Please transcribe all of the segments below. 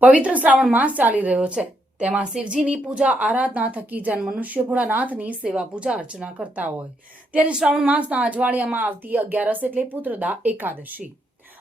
પવિત્ર શ્રાવણ માસ ચાલી રહ્યો છે. તેમાં શિવજીની પૂજા, આરાધના થકી જન મનુષ્ય ભોળાનાથની સેવા પૂજા અર્ચના કરતા હોય, ત્યારે શ્રાવણ માસના અજવાળિયામાં આવતી અગિયારસ એટલે પુત્રદા એકાદશી.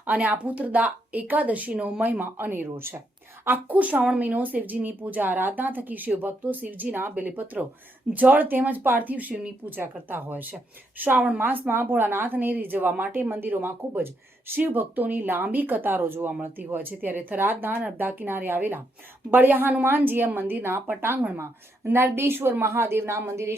અને આ પુત્રદા એકાદશીનો મહિમા અનેરો છે. આખું શ્રાવણ મહિનો શિવજીની પૂજા, આરાધના થકી શિવભક્તો શિવજીના બેલીપત્રો, જળ તેમજ પાર્થિવ શિવની પૂજા કરતા હોય છે. શ્રાવણ માસમાં ભોળાનાથને રીઝવવા માટે મંદિરોમાં ખૂબ જ શિવભક્તોની લાંબી કતારો જોવા મળતી હોય છે. ત્યારે થરાદના નર્મદા કિનારે આવેલા બળિયા હનુમાનજી મંદિરના પટાંગણમાં નર્દેશ્વર મહાદેવના મંદિરે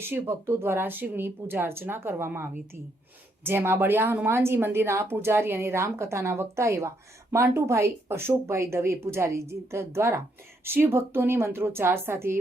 શિવભક્તો દ્વારા શિવની પૂજા અર્ચના કરવામાં આવી હતી. જેમાં બળિયા હનુમાનજી મંદિરના પૂજારી અને રામકથાના વક્તા એવા માંટુભાઈ, અશોકભાઈ દવે પૂજારીજી દ્વારા શિવ ભક્તોની મંત્રોચ્ચાર સાથે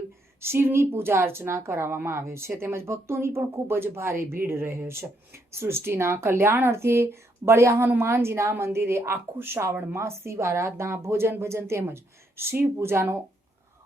શિવની પૂજા અર્ચના કરાવવામાં આવે છે. તેમજ ભક્તોની પણ ખૂબ જ ભારે ભીડ રહે છે. સૃષ્ટિના કલ્યાણ અર્થે બળિયા હનુમાનજીના મંદિરે આખું શ્રાવણ માસ શિવ આરાધના ભોજન ભજન તેમજ શિવ પૂજાનો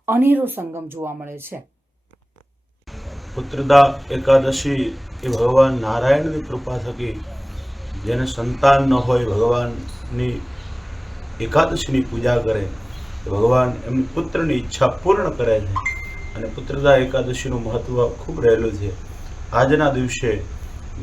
અનેરો સંગમ જોવા મળે છે. પુત્રદા એકાદશી એ ભગવાન નારાયણની કૃપા થકી જેને સંતાન ન હોય ભગવાનની એકાદશીની પૂજા કરે ભગવાન એમની પુત્રની ઈચ્છા પૂર્ણ કરે છે. અને પુત્રદા એકાદશીનું મહત્વ ખૂબ રહેલું છે. આજના દિવસે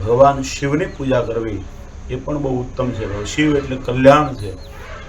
ભગવાન શિવની પૂજા કરવી એ પણ બહુ ઉત્તમ છે. શિવ એટલે કલ્યાણ છે.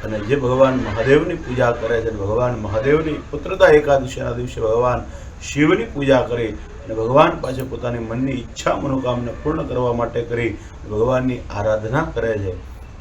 અને જે ભગવાન મહાદેવની પૂજા કરે છે ભગવાન મહાદેવની પુત્રતા એકાદશીના દિવસે ભગવાન શિવની પૂજા કરી અને ભગવાન પાસે પોતાની મનની ઈચ્છા મનોકામના પૂર્ણ કરવા માટે કરી ભગવાનની આરાધના કરે છે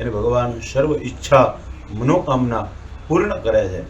અને ભગવાન સર્વ ઈચ્છા મનોકામના પૂર્ણ કરે છે.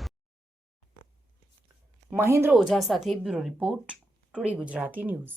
મહેન્દ્ર ઓઝા સાથે bureau report today Gujarati news.